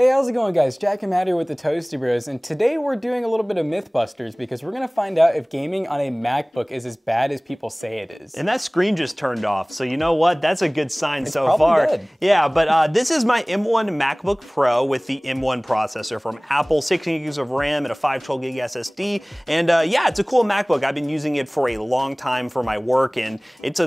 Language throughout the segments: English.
Hey, how's it going guys? Jack and Matt here with the Toasty Bros, and today we're doing a little bit of Mythbusters because we're gonna find out if gaming on a MacBook is as bad as people say it is. And that screen just turned off, so you know what? That's a good sign It's so far. dead. Yeah, but uh, this is my M1 MacBook Pro with the M1 processor from Apple, 16 gigs of RAM and a 512 gig SSD. And uh, yeah, it's a cool MacBook. I've been using it for a long time for my work, and it's a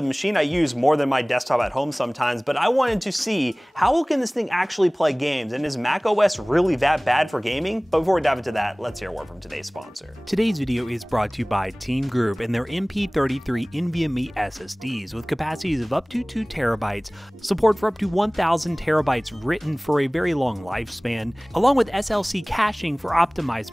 machine I use more than my desktop at home sometimes. But I wanted to see how well can this thing actually play games, and is Mac OS really that bad for gaming? But before we dive into that, let's hear a word from today's sponsor. Today's video is brought to you by Team Group and their MP33 NVMe SSDs with capacities of up to 2 terabytes, support for up to 1000 terabytes written for a very long lifespan, along with SLC caching for optimized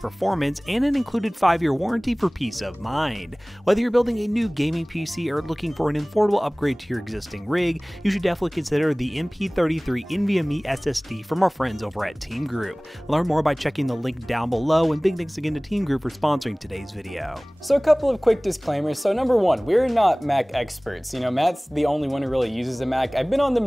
performance and an included 5-year warranty for peace of mind. Whether you're building a new gaming PC or looking for an affordable upgrade to your existing rig, you should definitely consider the MP33 NVMe SSD from our friends over at Team Group. Learn more by checking the link down below and big thanks again to Team Group for sponsoring today's video. So a couple of quick disclaimers. So number one, we're not Mac experts. You know, Matt's the only one who really uses a Mac. I've been on them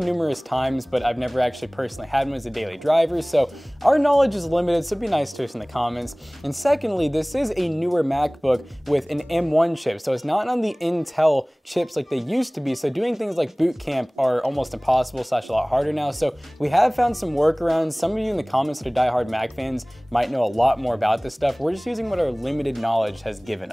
numerous times, but I've never actually personally had one as a daily driver, so our knowledge is limited, so be nice to us in the comments. And secondly, this is a newer MacBook with an M1 chip, so it's not on the Intel chips like they used to be, so doing things like boot camp are almost impossible slash a lot harder now. So we have found some workarounds. Some of you in the comments that are diehard Mac fans might know a lot more about this stuff. We're just using what our limited knowledge has given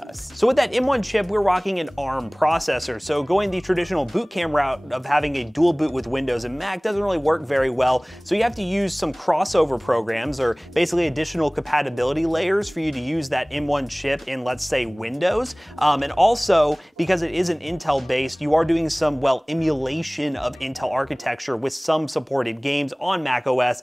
us. So with that M1 chip, we're rocking an ARM processor. So going the traditional boot camp route of having a dual boot with Windows and Mac doesn't really work very well. So you have to use some crossover programs or basically additional compatibility layers for you to use that M1 chip in, let's say, Windows. Um, and also, because it is an Intel based, you are doing some, well, emulation of Intel architecture with some supported games on Mac OS.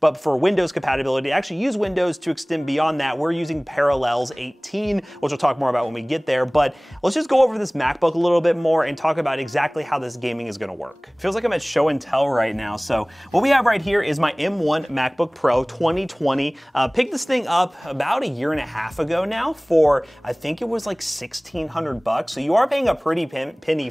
But for Windows compatibility, actually use Windows to extend beyond that. We're using Parallels 18, which we'll talk more about when we get there. But let's just go over this MacBook a little bit more and talk about exactly how this gaming is gonna work. Feels like I'm at show and tell right now. So what we have right here is my M1 MacBook Pro 2020. Uh, picked this thing up about a year and a half ago now for, I think it was like 1600 bucks. So you are paying a pretty pen penny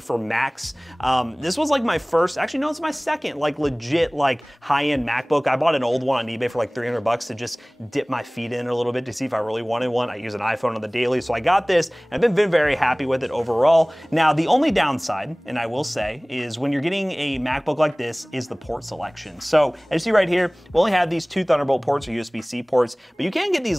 for Macs. Um, this was like my first, actually no, it's my second like legit like high-end MacBook. I bought an old one on eBay for like 300 bucks to just dip my feet in a little bit to see if I really wanted one. I use an iPhone on the daily, so I got this and I've been very happy with it overall. Now, the only downside, and I will say, is when you're getting a MacBook like this is the port selection. So as you see right here, we only have these two Thunderbolt ports or USB-C ports, but you can get these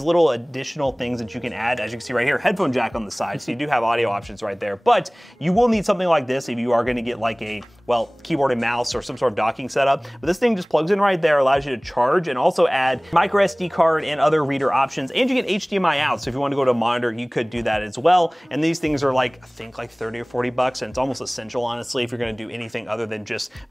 little additional things that you can add. As you can see right here, headphone jack on the side, so you do have audio options right there. But you will need something like this if you are gonna get like a, well, keyboard and mouse or some sort of docking setup. But this thing just plugs in right there, allows you to charge and also add micro SD card and other reader options. And you get HDMI out, so if you want to go to a monitor, you could do that as well. And these things are like, I think like 30 or 40 bucks, and it's almost essential, honestly, if you're gonna do anything other than just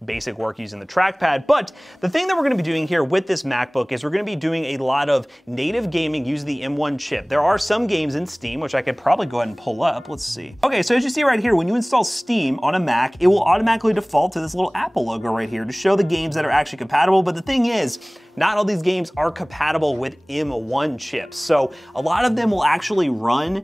basic work using the trackpad. But the thing that we're gonna be doing here with this MacBook is we're gonna be doing a lot of native gaming using the M1 chip. There are some games in Steam, which I could probably go ahead and pull up. Let's see. Okay, so as you see right here, when you install Steam on a Mac, it will automatically default to this little Apple logo right here to show the games that are actually compatible. But the thing is, not all these games are compatible with M1 chips. So a lot of them will actually run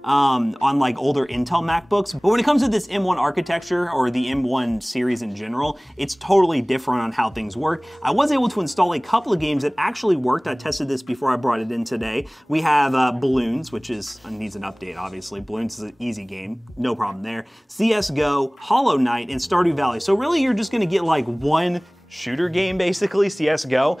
um, on like older Intel MacBooks. But when it comes to this M1 architecture or the M1 series in general, it's totally different on how things work. I was able to install a couple of games that actually worked. I tested this before I brought it in today. We have uh, Balloons, which is uh, needs an update, obviously. Balloons is an easy game, no problem there. CSGO, Hollow Knight, and Stardew Valley. So really you're just gonna get like one shooter game basically, CSGO.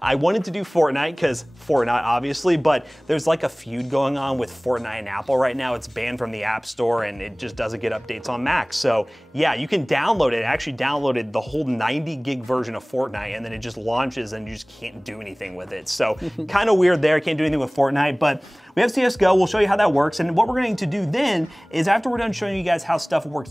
I wanted to do Fortnite because Fortnite obviously, but there's like a feud going on with Fortnite and Apple right now. It's banned from the App Store and it just doesn't get updates on Mac. So yeah, you can download it. I actually downloaded the whole 90 gig version of Fortnite and then it just launches and you just can't do anything with it. So kind of weird there, can't do anything with Fortnite, but we have CSGO, we'll show you how that works, and what we're going to do then is after we're done showing you guys how stuff works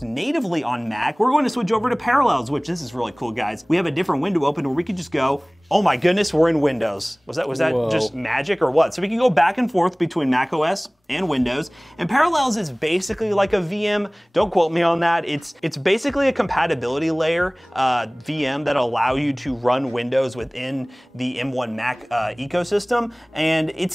natively on Mac, we're going to switch over to Parallels, which this is really cool, guys. We have a different window open where we could just go, oh my goodness, we're in Windows. Was that, was that Whoa. just magic or what? So we can go back and forth between Mac OS and Windows. And Parallels is basically like a VM. Don't quote me on that. It's it's basically a compatibility layer uh, VM that allow you to run Windows within the M1 Mac uh, ecosystem. And it's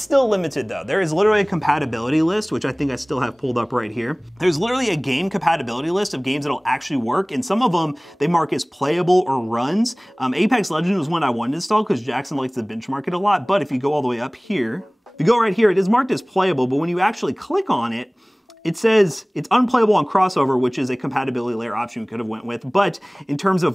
still limited though. There is literally a compatibility list, which I think I still have pulled up right here. There's literally a game compatibility list of games that'll actually work. And some of them they mark as playable or runs. Um, Apex Legends was one I wanted to install because Jackson likes to benchmark it a lot, but if you go all the way up here, if you go right here, it is marked as playable, but when you actually click on it, it says it's unplayable on crossover, which is a compatibility layer option we could have went with. But in terms of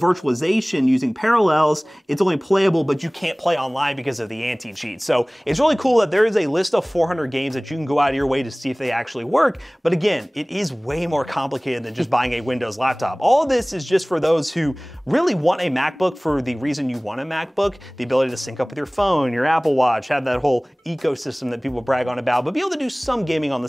virtualization using parallels, it's only playable, but you can't play online because of the anti-cheat. So it's really cool that there is a list of 400 games that you can go out of your way to see if they actually work. But again, it is way more complicated than just buying a Windows laptop. All this is just for those who really want a MacBook for the reason you want a MacBook, the ability to sync up with your phone, your Apple Watch, have that whole ecosystem that people brag on about, but be able to do some gaming on the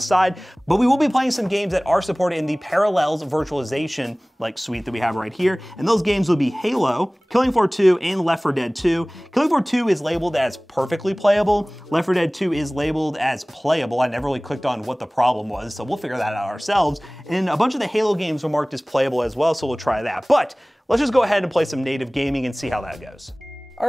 side. But we will be playing some games that are supported in the Parallels virtualization like suite that we have right here. And those games will be Halo, Killing Floor 2, and Left 4 Dead 2. Killing Floor 2 is labeled as perfectly playable. Left 4 Dead 2 is labeled as playable. I never really clicked on what the problem was, so we'll figure that out ourselves. And a bunch of the Halo games were marked as playable as well, so we'll try that. But let's just go ahead and play some native gaming and see how that goes. All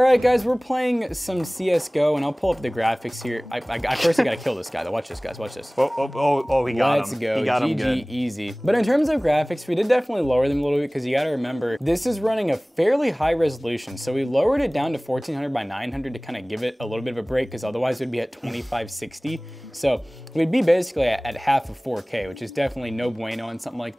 right, guys, we're playing some CSGO, and I'll pull up the graphics here. I, I, I first I gotta kill this guy, though. Watch this, guys, watch this. Oh, oh, oh, oh he got Let's him. go, He got him GG, good. easy. But in terms of graphics, we did definitely lower them a little bit because you gotta remember, this is running a fairly high resolution. So we lowered it down to 1400 by 900 to kind of give it a little bit of a break because otherwise it would be at 2560. So we'd be basically at, at half of 4K, which is definitely no bueno on something like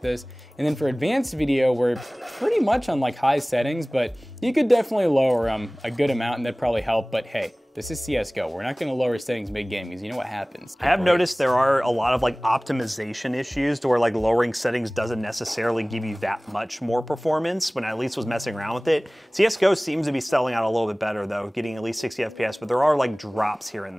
this. And then for advanced video, we're pretty much on like high settings, but you could definitely lower them a good amount and that'd probably help. But hey, this is CSGO. We're not gonna lower settings mid-game because you know what happens. I have noticed there are a lot of like optimization issues to where like lowering settings doesn't necessarily give you that much more performance when I at least was messing around with it. CSGO seems to be selling out a little bit better though, getting at least 60 FPS, but there are like drops here and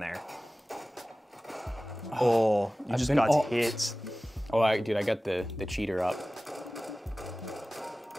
there. Oh, you I've just got alt. hit Oh, I, dude, I got the, the cheater up.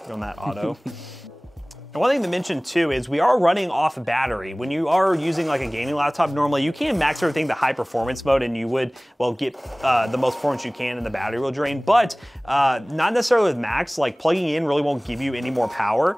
on that auto. And one thing to mention too is we are running off battery. When you are using like a gaming laptop normally, you can max everything to high performance mode and you would, well, get uh, the most performance you can and the battery will drain, but uh, not necessarily with max, like plugging in really won't give you any more power.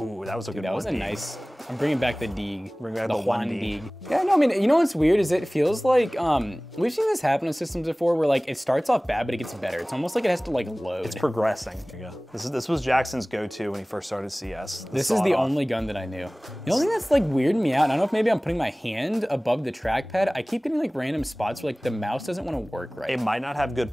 Ooh, that was a good one. That was a one, nice. I'm bringing back the Deeg. Bring back the Juan 1D. Deeg. Yeah, no, I mean, you know what's weird is it feels like um we've seen this happen on systems before where like it starts off bad but it gets better. It's almost like it has to like load. It's progressing. There you go. This, is, this was Jackson's go-to when he first started CS. the this is the sawed-off. only gun that I knew. The only thing that's like weirding me out, and I don't know if maybe I'm putting my hand above the trackpad. I keep getting like random spots where like the mouse doesn't want to work right. It might not have good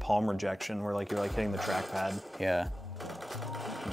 palm rejection where like you're like hitting the trackpad. yeah.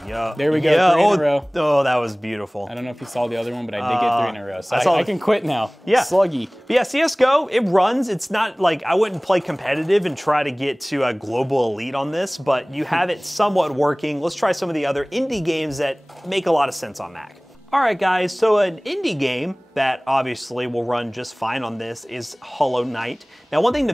Yeah. There we go, Yeah. three in oh, a row. oh, that was beautiful. I don't know if you saw the other one, but I did get three in a row. So uh, I I, I the- can quit now. Yeah. Sluggy. But yeah, CSGO, it runs. It's not like I wouldn't play competitive and try to get to a global elite on this, but you have it somewhat working. Let's try some of the other indie games that make a lot of sense on Mac. All right, guys, so an indie game that obviously will run just fine on this is Hollow Knight. Now, one thing to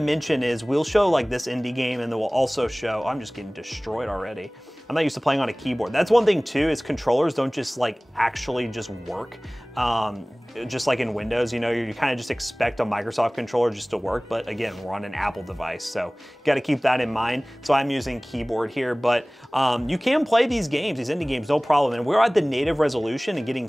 mention is we'll show like this indie game and then we'll also show, I'm just getting destroyed already. I'm not used to playing on a keyboard. That's one thing too, is controllers don't just like actually just work. Um, just like in Windows, you know, you kind of just expect a Microsoft controller just to work, but again, we're on an Apple device, so you gotta keep that in mind. So I'm using keyboard here, but um, you can play these games, these indie games, no problem. And we're at the native resolution and getting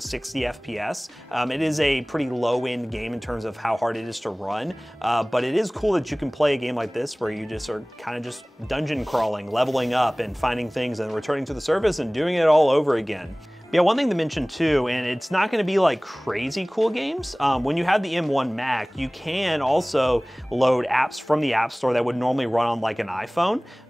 60 FPS. Um, it is a pretty low end game in terms of how hard it is to run, uh, but it is cool that you can play a game like this where you just are kind of just dungeon crawling, leveling up and finding things and returning to the surface and doing it all over again. Yeah, one thing to mention too, and it's not gonna be like crazy cool games. Um, when you have the M1 Mac, you can also load apps from the App Store that would normally run on like an iPhone.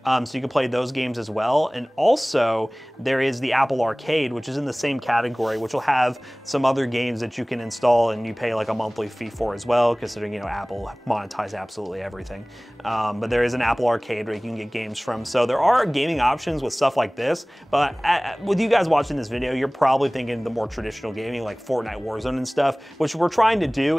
Um, so you can play those games as well. And also there is the Apple Arcade, which is in the same category, which will have some other games that you can install and you pay like a monthly fee for as well, considering, you know, Apple monetize absolutely everything. Um, but there is an Apple Arcade where you can get games from. So there are gaming options with stuff like this, but uh, with you guys watching this video, you're probably thinking the more traditional gaming like Fortnite Warzone and stuff, which we're trying to do.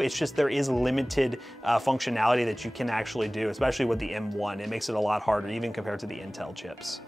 It's just there is limited uh, functionality that you can actually do, especially with the M1. It makes it a lot harder, even compared to the Intel chips.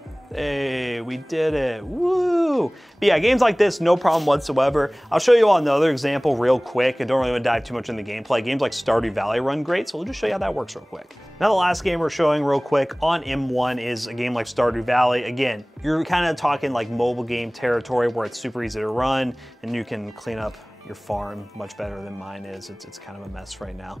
Hey, we did it, woo! But yeah, games like this, no problem whatsoever. I'll show you all another example real quick. I don't really want to dive too much into the gameplay. Games like Stardew Valley run great, so we'll just show you how that works real quick. Now the last game we're showing real quick on M1 is a game like Stardew Valley. Again, you're kind of talking like mobile game territory where it's super easy to run and you can clean up your farm much better than mine is. It's, it's kind of a mess right now.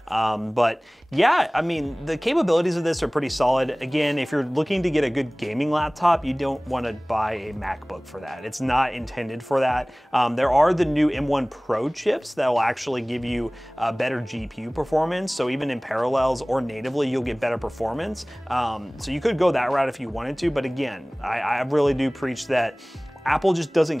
Um, but yeah, I mean, the capabilities of this are pretty solid. Again, if you're looking to get a good gaming laptop, you don't want to buy a MacBook for that. It's not intended for that. Um, there are the new M1 Pro chips that will actually give you uh, better GPU performance. So even in parallels or natively, you'll get better performance. Um, so you could go that route if you wanted to. But again, I, I really do preach that Apple just doesn't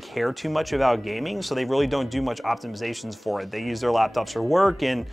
care too much about gaming, so they really don't do much optimizations for it. They use their laptops for work and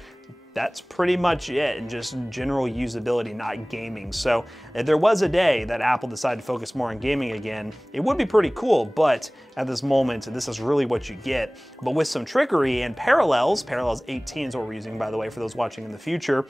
that's pretty much it, and just general usability, not gaming. So if there was a day that Apple decided to focus more on gaming again, it would be pretty cool, but at this moment, this is really what you get. But with some trickery and parallels, Parallels 18 is what we're using, by the way, for those watching in the future,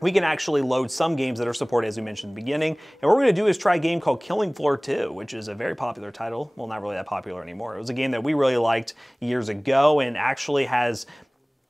we can actually load some games that are supported as we mentioned in the beginning. And what we're gonna do is try a game called Killing Floor 2, which is a very popular title. Well, not really that popular anymore. It was a game that we really liked years ago and actually has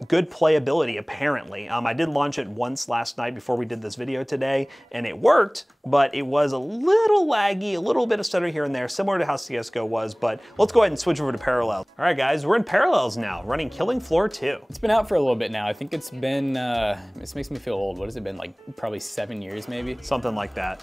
good playability apparently. Um, I did launch it once last night before we did this video today and it worked, but it was a little laggy, a little bit of stutter here and there, similar to how CSGO was, but let's go ahead and switch over to Parallel. All right guys, we're in Parallels now, running Killing Floor 2. It's been out for a little bit now. I think it's been, uh, this makes me feel old. What has it been, like probably seven years maybe? Something like that.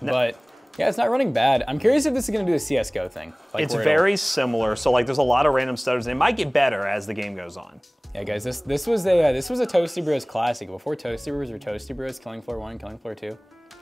But yeah, it's not running bad. I'm curious if this is gonna do a CSGO thing. Like it's very similar, so like there's a lot of random stutters, and it might get better as the game goes on. Yeah, guys, this this was a uh, this was a Toasty Bros classic. Before Toasty Bros or Toasty Bros, Killing Floor 1, Killing Floor 2.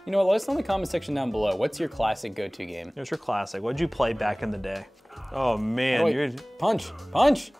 You know what, let us know in the comment section down below. What's your classic go-to game? What's your classic? What'd you play back in the day? Oh man, oh, you're... Punch, punch!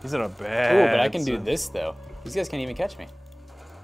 He's in a bad... Ooh, but I can do this though. These guys can't even catch me.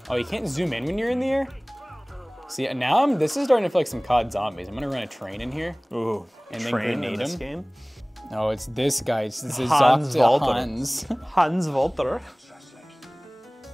Oh, you can't zoom in when you're in the air? See, now I'm, this is starting to feel like some COD zombies. I'm gonna run a train in here. Ooh, and then grenade in game? No, it's this guy. It's this Hans Volter. Hans. Hans Volter.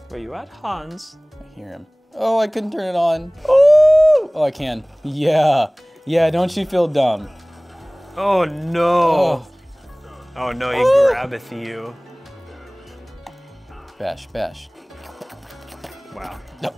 Where you at, Hans? I hear him. Oh, I couldn't turn it on. Oh, oh I can. Yeah. Yeah, don't you feel dumb? Oh, no. Oh, oh no, he oh. grabbeth you. Bash, bash. Wow. No.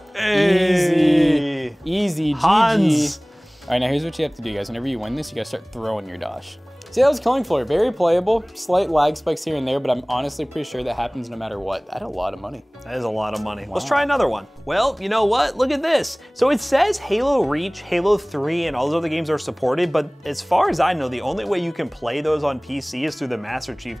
Hey. Easy. Easy, Hans. GG. All right, now here's what you have to do, guys. Whenever you win this, you gotta start throwing your dosh. See, that was Killing Floor. Very playable, slight lag spikes here and there, but I'm honestly pretty sure that happens no matter what. Had a lot of money. That is a lot of money. Wow. Let's try another one. Well, you know what? Look at this. So it says Halo Reach, Halo 3, and all those other games are supported, but as far as I know, the only way you can play those on PC is through the Master Chief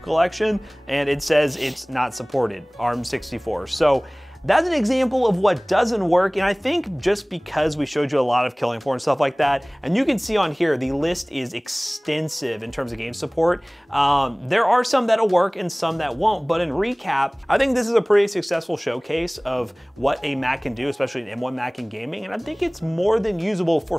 Collection, and it says it's not supported, ARM64. So that's an example of what doesn't work, and I think just because we showed you a lot of Killing Floor and stuff like that, and you can see on here, the list is extensive in terms of game support. Um, there are some that'll work and some that won't, but in recap, I think this is a pretty successful showcase of what a Mac can do, especially an M1 Mac in gaming, and I think it's more than usable for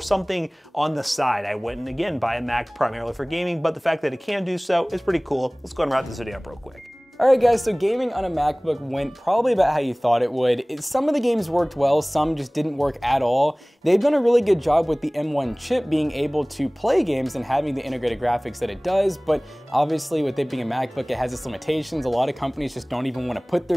something on the side. I wouldn't, again, buy a Mac primarily for gaming, but the fact that it can do so is pretty cool. Let's go and wrap this video up real quick. Alright guys, so gaming on a MacBook went probably about how you thought it would. It, some of the games worked well, some just didn't work at all. They've done a really good job with the M1 chip being able to play games and having the integrated graphics that it does, but obviously with it being a MacBook, it has its limitations. A lot of companies just don't even want to put their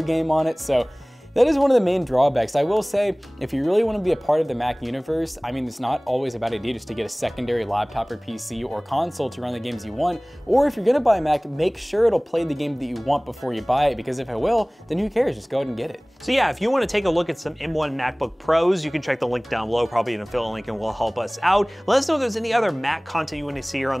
game on it, so that is one of the main drawbacks. I will say, if you really want to be a part of the Mac universe, I mean, it's not always a bad idea just to get a secondary laptop or PC or console to run the games you want. Or if you're going to buy a Mac, make sure it'll play the game that you want before you buy it, because if it will, then who cares? Just go ahead and get it. So yeah, if you want to take a look at some M1 MacBook Pros, you can check the link down below, probably an affiliate link and will help us out. Let us know if there's any other Mac content you want to see here on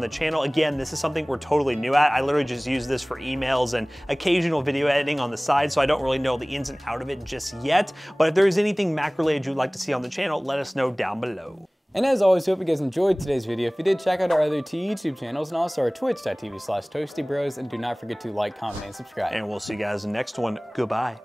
the channel. Again, this is something we're totally new at. I literally just use this for emails and occasional video editing on the side, so I don't really know the ins and out of it just yet. But if there is anything Mac related you'd like to see on the channel, let us know down below. And as always, hope you guys enjoyed today's video. If you did, check out our other two YouTube channels and also our twitch.tv slash toastybros. And do not forget to like, comment, and subscribe. And we'll see you guys in the next one. Goodbye.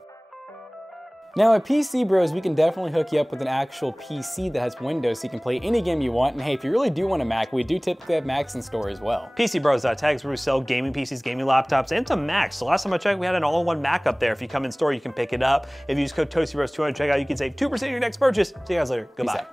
Now at PC Bros, we can definitely hook you up with an actual PC that has Windows so you can play any game you want. And hey, if you really do want a Mac, we do typically have Macs in store as well. PCBros.tech uh, is where we sell gaming PCs, gaming laptops, and some Macs. So last time I checked, we had an all-in-one Mac up there. If you come in store, you can pick it up. If you use code ToastyBros200 checkout, you can save 2% of your next purchase. See you guys later. Goodbye.